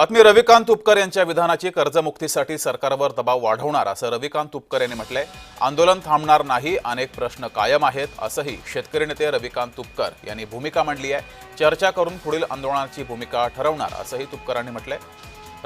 बातमी रविकांत तुपकर यांच्या विधानाची कर्जमुक्तीसाठी सरकारवर दबाव वाढवणार असं रविकांत तुपकर यांनी म्हटलंय. आंदोलन थांबणार नाही अनेक प्रश्न कायम आहेत असंही शेतकरी नेते रविकांत तुपकर यांनी भूमिका मांडली आहे. चर्चा करून पुढील आंदोलनाची भूमिका ठरवणार असंही तुपकरांनी म्हटलंय.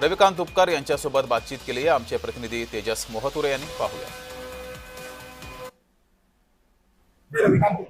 रविकांत तुपकर यांच्यासोबत बातचीत केली आहे आमचे प्रतिनिधी तेजस मोहतुरे यांनी. पाहूया. रविकांत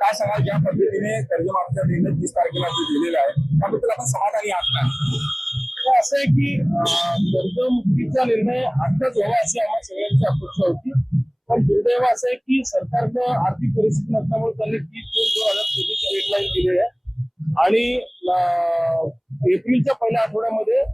काय सांगाल? ज्या पद्धतीने कर्जमाफीचा निर्णय तीस तारखेला दिलेला आहे त्याबद्दल आपण समाधानी आहात असं आहे की कर्जमुक्तीचा निर्णय आत्ताच व्हावा अशी आम्हाला सगळ्यांची अपेक्षा होती. पण दुर्दैव असं आहे की सरकारनं आर्थिक परिस्थिती नसल्यामुळे त्यांनी तीस जून दोन हजार चोवीस डेडलाईन दिलेली आहे. आणि एप्रिलच्या पहिल्या आठवड्यामध्ये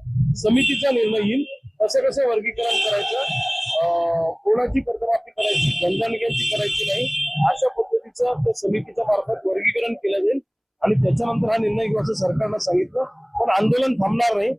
समितीचा निर्णय येईल. कसं कसं वर्गीकरण करायचं कोणाची कर्जमाफी करायची जनधनग्यांची करायची नाही अशा पद्धतीचं त्या समितीच्या मार्फत वर्गीकरण केलं जाईल. आणि त्याच्यानंतर हा निर्णय घेऊ असं सरकारनं सांगितलं. पण आंदोलन थांबणार नाही.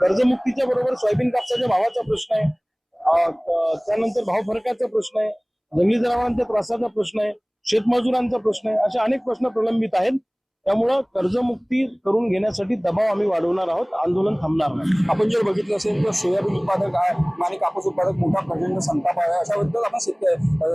कर्जमुक्तीच्या बरोबर सोयाबीन कापसाच्या भावाचा प्रश्न आहे. त्यानंतर भाव फरकाचा प्रश्न आहे. जंगली जनावरांच्या त्रासाचा प्रश्न आहे. शेतमजुरांचा प्रश्न आहे. असे अनेक प्रश्न प्रलंबित आहेत. त्यामुळं कर्जमुक्ती करून घेण्यासाठी दबाव आम्ही वाढवणार आहोत. आंदोलन थांबणार नाही. आपण जर बघितलं असेल तर सोयाबीन उत्पादक आहे आणि कापूस उत्पादक मोठा प्रचंड संताप आहे. अशाबद्दल आपण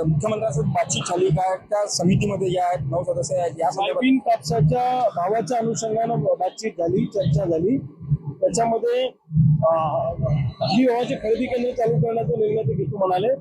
मुख्यमंत्र्यांसोबत बातचीत झाली काय त्या समितीमध्ये या आहेत नऊ सदस्य आहेत. या सोयाबीन कापसाच्या भावाच्या अनुषंगानं बातचीत झाली चर्चा झाली. त्याच्यामध्ये ही गव्हाची खरेदी केंद्र चालू करण्याचा निर्णय ते घेतो म्हणाले.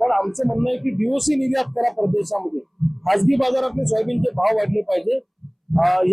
पण आमचं म्हणणं आहे की डीओसी निर्यात करा परदेशामध्ये. खासगी बाजारातले सोयाबीनचे भाव वाढले पाहिजे.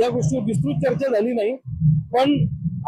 या गोष्टीवर विस्तृत चर्चा झाली नाही. पण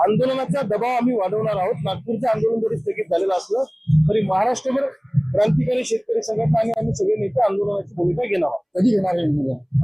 आंदोलनाचा दबाव आम्ही वाढवणार आहोत. नागपूरचं आंदोलन जरी स्थगित झालेलं असलं तरी महाराष्ट्रभर क्रांतिकारी शेतकरी संघटना आणि आम्ही सगळे नेते आंदोलनाची भूमिका घेणार आहोत. कधी घेणार आहे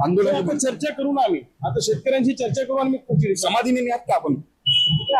आंदोलन? चर्चा करू ना आम्ही. आता शेतकऱ्यांशी चर्चा करू आणि मी पुढची दिशा. समाधीने आहात का आपण?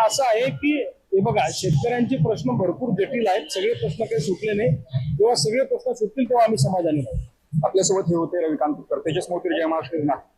असं आहे की हे बघा शेतकऱ्यांचे प्रश्न भरपूर जटिल आहेत. सगळे प्रश्न काही सुटले नाही. जेव्हा सगळे प्रश्न सुटतील तेव्हा आम्ही समाधानी आपल्यासोबत हे होते रविकांत तेजस मोती जय महाराष्ट्र नागपूर